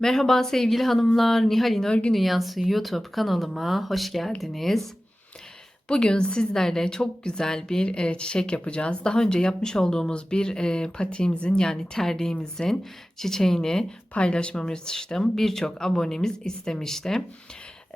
Merhaba sevgili hanımlar, Nihal'in Örgü Dünyası YouTube kanalıma hoş geldiniz. Bugün sizlerle çok güzel bir e, çiçek yapacağız. Daha önce yapmış olduğumuz bir e, patiğimizin yani terliğimizin çiçeğini paylaşmamıştım. Birçok abonemiz istemişti.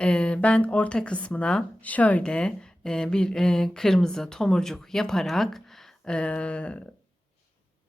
E, ben orta kısmına şöyle e, bir e, kırmızı tomurcuk yaparak e,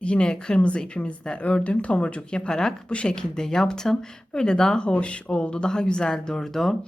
yine kırmızı ipimizle ördüm tomurcuk yaparak bu şekilde yaptım. Böyle daha hoş oldu, daha güzel durdu.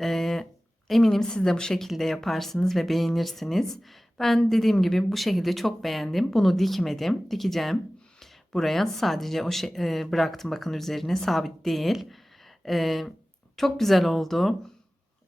Ee, eminim siz de bu şekilde yaparsınız ve beğenirsiniz. Ben dediğim gibi bu şekilde çok beğendim. Bunu dikmedim, dikeceğim. Buraya sadece o şey e, bıraktım bakın üzerine sabit değil. Ee, çok güzel oldu.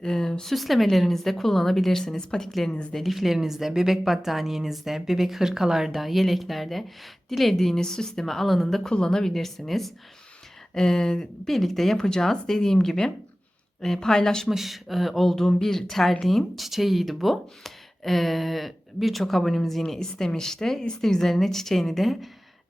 Ee, süslemelerinizde kullanabilirsiniz. Patiklerinizde, liflerinizde, bebek battaniyenizde, bebek hırkalarda, yeleklerde dilediğiniz süsleme alanında kullanabilirsiniz. Ee, birlikte yapacağız. Dediğim gibi e, paylaşmış e, olduğum bir terliğin çiçeğiydi bu. Ee, Birçok abonemiz yine istemişti. İsteği üzerine çiçeğini de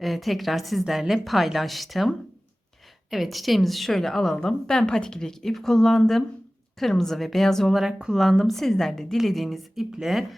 e, tekrar sizlerle paylaştım. Evet çiçeğimizi şöyle alalım. Ben patiklik ip kullandım kırmızı ve beyaz olarak kullandım. Sizler de dilediğiniz iple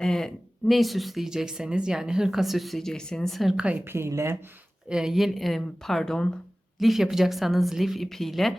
e, ne süsleyecekseniz yani hırka süsleyecekseniz hırka ipiyle e, e, pardon lif yapacaksanız lif ipiyle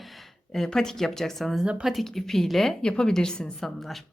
e, patik yapacaksanız da patik ipiyle yapabilirsiniz hanımlar.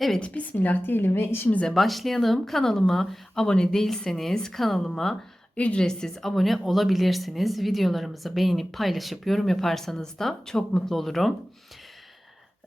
Evet bismillah diyelim ve işimize başlayalım. Kanalıma abone değilseniz kanalıma ücretsiz abone olabilirsiniz. Videolarımızı beğenip paylaşıp yorum yaparsanız da çok mutlu olurum.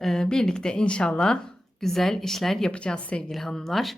Ee, birlikte inşallah güzel işler yapacağız sevgili hanımlar.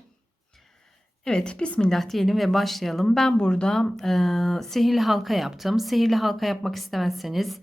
Evet bismillah diyelim ve başlayalım. Ben burada e, sihirli halka yaptım. Sihirli halka yapmak istemezseniz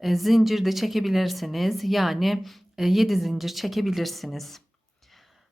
e, zincir de çekebilirsiniz. Yani e, 7 zincir çekebilirsiniz.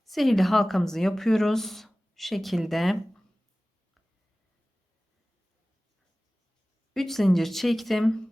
Sihirli halkamızı yapıyoruz. Şu şekilde 3 zincir çektim.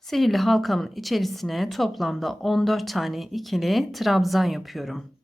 Sihirli halkamın içerisine toplamda 14 tane ikili trabzan yapıyorum.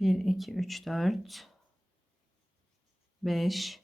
Bir, iki, üç, dört, beş,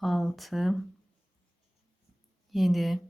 altı, yedi,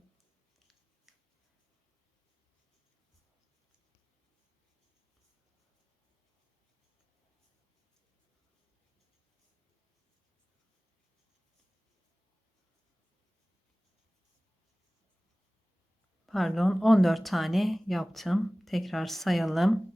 pardon 14 tane yaptım. Tekrar sayalım.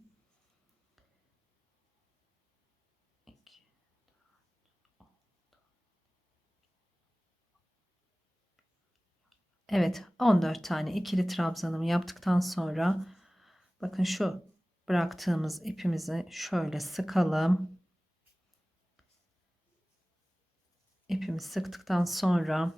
Evet 14 tane ikili trabzanımı yaptıktan sonra bakın şu bıraktığımız ipimizi şöyle sıkalım. İpimi sıktıktan sonra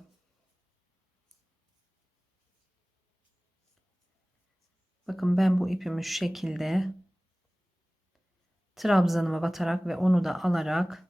Bakın ben bu ipimi şu şekilde trabzanıma batarak ve onu da alarak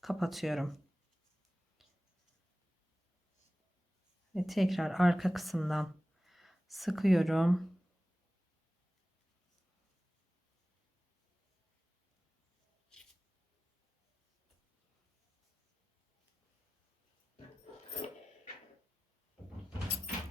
kapatıyorum. Ve tekrar arka kısımdan sıkıyorum.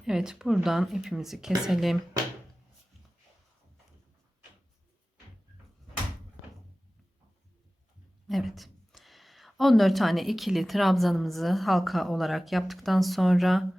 Evet buradan ipimizi keselim. Evet. 14 tane ikili trabzanımızı halka olarak yaptıktan sonra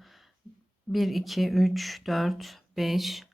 1 2 3 4 5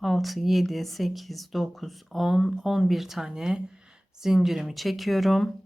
6 7 8 9 10 11 tane zincirimi çekiyorum.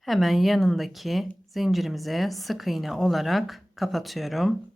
Hemen yanındaki zincirimize sık iğne olarak kapatıyorum.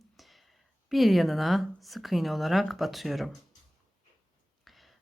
Bir yanına sık iğne olarak batıyorum.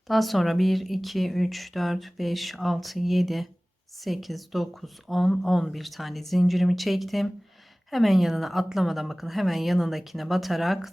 Daha sonra 1 2 3 4 5 6 7 8, 9, 10, 11 tane zincirimi çektim. Hemen yanına atlamadan bakın hemen yanındakine batarak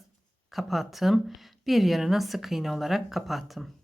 kapattım. Bir yanına sık iğne olarak kapattım.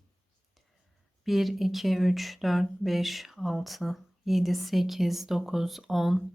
1, 2, 3, 4, 5, 6, 7, 8, 9, 10,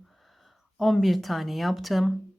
11 tane yaptım.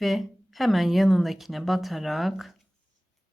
Ve hemen yanındakine batarak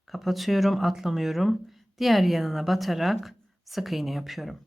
kapatıyorum, atlamıyorum. Diğer yanına batarak sık iğne yapıyorum.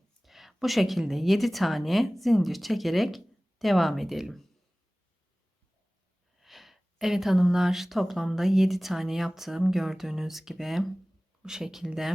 Bu şekilde 7 tane zincir çekerek devam edelim. Evet hanımlar toplamda 7 tane yaptım gördüğünüz gibi bu şekilde.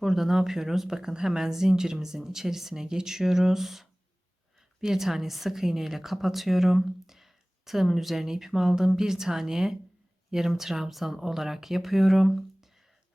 Burada ne yapıyoruz? Bakın hemen zincirimizin içerisine geçiyoruz. Bir tane sık iğne ile kapatıyorum. Tığımın üzerine ipimi aldım. Bir tane yarım trabzan olarak yapıyorum.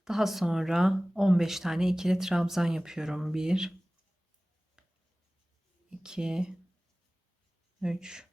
Daha sonra 15 tane ikili trabzan yapıyorum. 1 2 3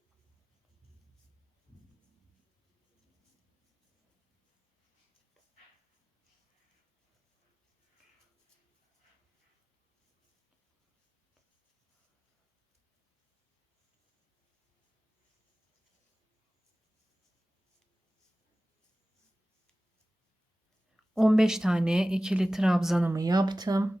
15 tane ikili trabzanımı yaptım.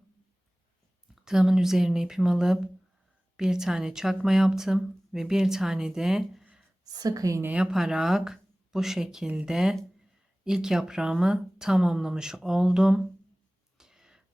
Tığımın üzerine ipimi alıp bir tane çakma yaptım ve bir tane de sık iğne yaparak bu şekilde ilk yaprağımı tamamlamış oldum.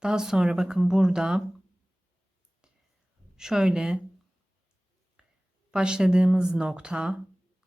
Daha sonra bakın burada şöyle başladığımız nokta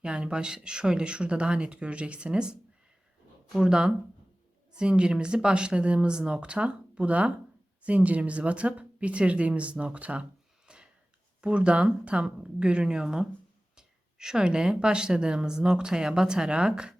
yani baş şöyle şurada daha net göreceksiniz. Buradan zincirimizi başladığımız nokta. Bu da zincirimizi batıp bitirdiğimiz nokta. Buradan tam görünüyor mu? Şöyle başladığımız noktaya batarak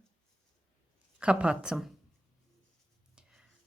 kapattım.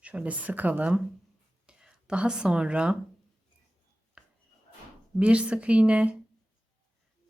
Şöyle sıkalım. Daha sonra bir sık iğne,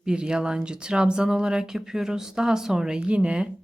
bir yalancı trabzan olarak yapıyoruz. Daha sonra yine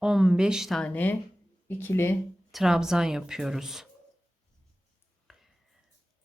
15 tane ikili trabzan yapıyoruz.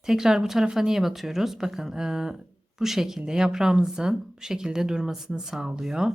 Tekrar bu tarafa niye batıyoruz? Bakın e, bu şekilde yaprağımızın bu şekilde durmasını sağlıyor.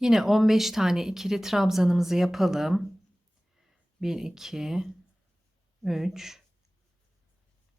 Yine 15 tane ikili trabzanımızı yapalım. 1 2 3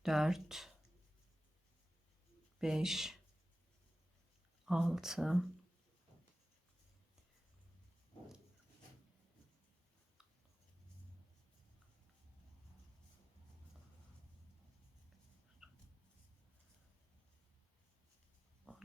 4 5 6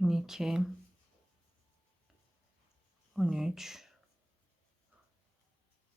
12 13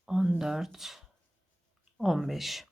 14 15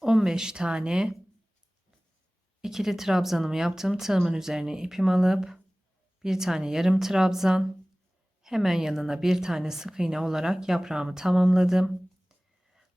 15 tane ikili trabzanımı yaptım. Tığımın üzerine ipimi alıp bir tane yarım trabzan hemen yanına bir tane sık iğne olarak yaprağımı tamamladım.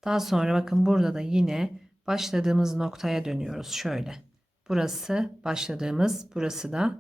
Daha sonra bakın burada da yine başladığımız noktaya dönüyoruz şöyle. Burası başladığımız, burası da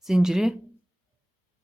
zinciri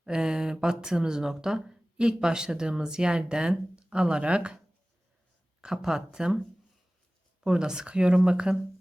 e, battığımız nokta. İlk başladığımız yerden alarak kapattım. Burada sıkıyorum bakın.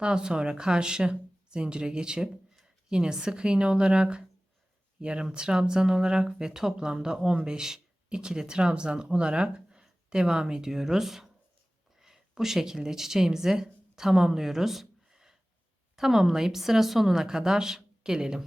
Daha sonra karşı zincire geçip yine sık iğne olarak yarım trabzan olarak ve toplamda 15 ikili trabzan olarak devam ediyoruz. Bu şekilde çiçeğimizi tamamlıyoruz. Tamamlayıp sıra sonuna kadar gelelim.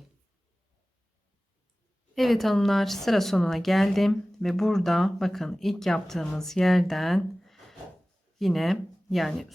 Evet hanımlar sıra sonuna geldim ve burada bakın ilk yaptığımız yerden yine yani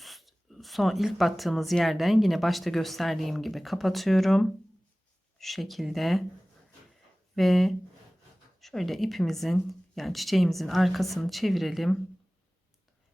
son ilk battığımız yerden yine başta gösterdiğim gibi kapatıyorum. Şu şekilde ve şöyle ipimizin yani çiçeğimizin arkasını çevirelim.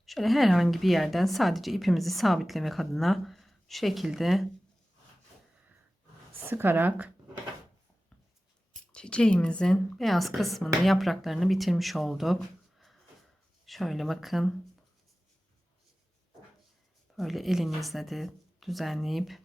Şöyle herhangi bir yerden sadece ipimizi sabitlemek adına şu şekilde sıkarak çiçeğimizin beyaz kısmını yapraklarını bitirmiş olduk. Şöyle bakın. Böyle elinizle de düzenleyip.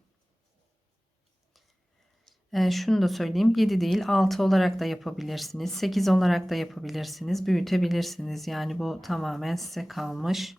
Ee, şunu da söyleyeyim. 7 değil 6 olarak da yapabilirsiniz. 8 olarak da yapabilirsiniz. Büyütebilirsiniz. Yani bu tamamen size kalmış.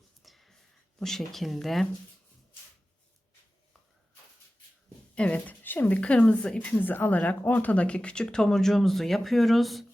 Bu şekilde Evet şimdi kırmızı ipimizi alarak ortadaki küçük tomurcuğumuzu yapıyoruz.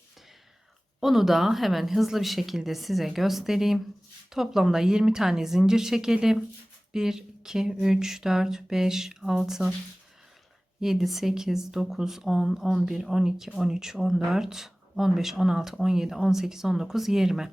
Onu da hemen hızlı bir şekilde size göstereyim. Toplamda 20 tane zincir çekelim. 1, 2, 3, 4, 5, 6, 7, 8, 9, 10, 11, 12, 13, 14, 15, 16, 17, 18, 19, 20.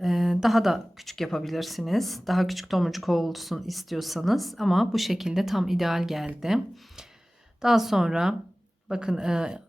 Ee, daha da küçük yapabilirsiniz. Daha küçük tomurcuk olsun istiyorsanız ama bu şekilde tam ideal geldi. Daha sonra bakın e,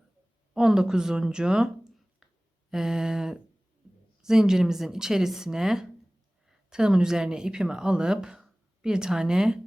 19. E, zincirimizin içerisine tığımın üzerine ipimi alıp bir tane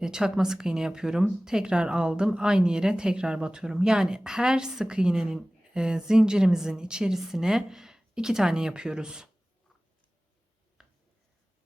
e, çakma sık iğne yapıyorum. Tekrar aldım. Aynı yere tekrar batıyorum. Yani her sık iğnenin e, zincirimizin içerisine iki tane yapıyoruz.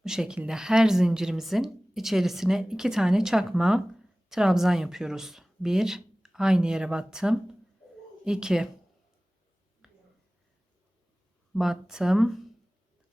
Bu şekilde her zincirimizin içerisine iki tane çakma trabzan yapıyoruz. Bir, aynı yere battım. 2 battım.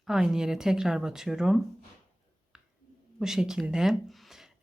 Aynı yere tekrar batıyorum. Bu şekilde.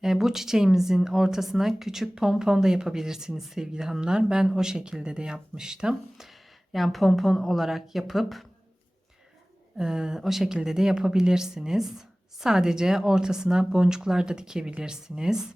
E, bu çiçeğimizin ortasına küçük pompon da yapabilirsiniz sevgili hanımlar. Ben o şekilde de yapmıştım. Yani pompon olarak yapıp e, o şekilde de yapabilirsiniz. Sadece ortasına boncuklar da dikebilirsiniz.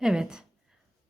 Evet.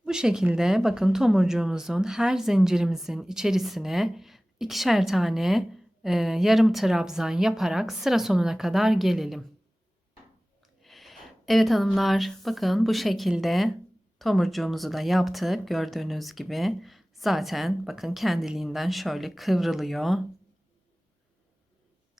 Bu şekilde bakın tomurcuğumuzun her zincirimizin içerisine ikişer tane e, yarım trabzan yaparak sıra sonuna kadar gelelim. Evet hanımlar bakın bu şekilde tomurcuğumuzu da yaptık gördüğünüz gibi. Zaten bakın kendiliğinden şöyle kıvrılıyor.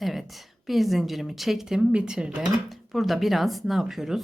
Evet bir zincirimi çektim bitirdim. Burada biraz ne yapıyoruz?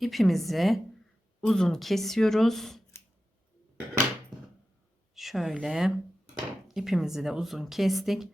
İpimizi uzun kesiyoruz. Şöyle ipimizi de uzun kestik.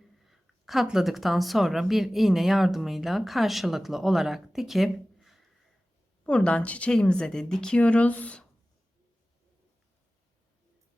Katladıktan sonra bir iğne yardımıyla karşılıklı olarak dikip buradan çiçeğimize de dikiyoruz.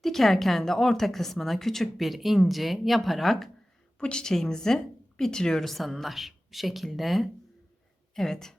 Dikerken de orta kısmına küçük bir inci yaparak bu çiçeğimizi bitiriyoruz hanımlar. Bu şekilde. Evet.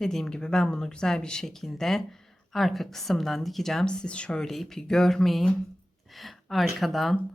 Dediğim gibi ben bunu güzel bir şekilde arka kısımdan dikeceğim. Siz şöyle ipi görmeyin. Arkadan.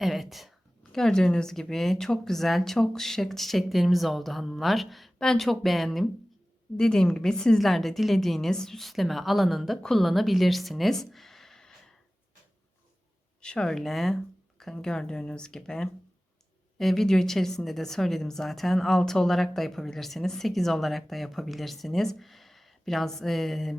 Evet. Gördüğünüz gibi çok güzel, çok şık çiçeklerimiz oldu hanımlar. Ben çok beğendim. Dediğim gibi sizler de dilediğiniz süsleme alanında kullanabilirsiniz. Şöyle bakın gördüğünüz gibi e, video içerisinde de söyledim zaten. 6 olarak da yapabilirsiniz. 8 olarak da yapabilirsiniz. Biraz e,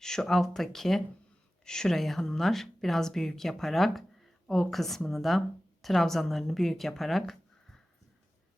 şu alttaki şurayı hanımlar biraz büyük yaparak o kısmını da trabzanlarını büyük yaparak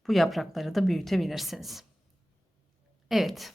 bu yaprakları da büyütebilirsiniz. Evet.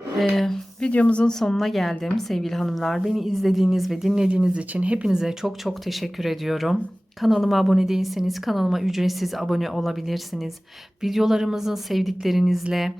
Ee, videomuzun sonuna geldim sevgili hanımlar. Beni izlediğiniz ve dinlediğiniz için hepinize çok çok teşekkür ediyorum. Kanalıma abone değilseniz kanalıma ücretsiz abone olabilirsiniz. Videolarımızı sevdiklerinizle,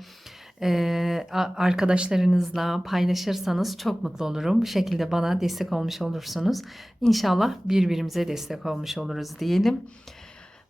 e, arkadaşlarınızla paylaşırsanız çok mutlu olurum. Bu şekilde bana destek olmuş olursunuz. İnşallah birbirimize destek olmuş oluruz diyelim.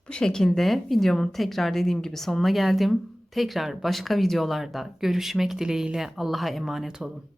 Bu şekilde videomun tekrar dediğim gibi sonuna geldim. Tekrar başka videolarda görüşmek dileğiyle Allah'a emanet olun.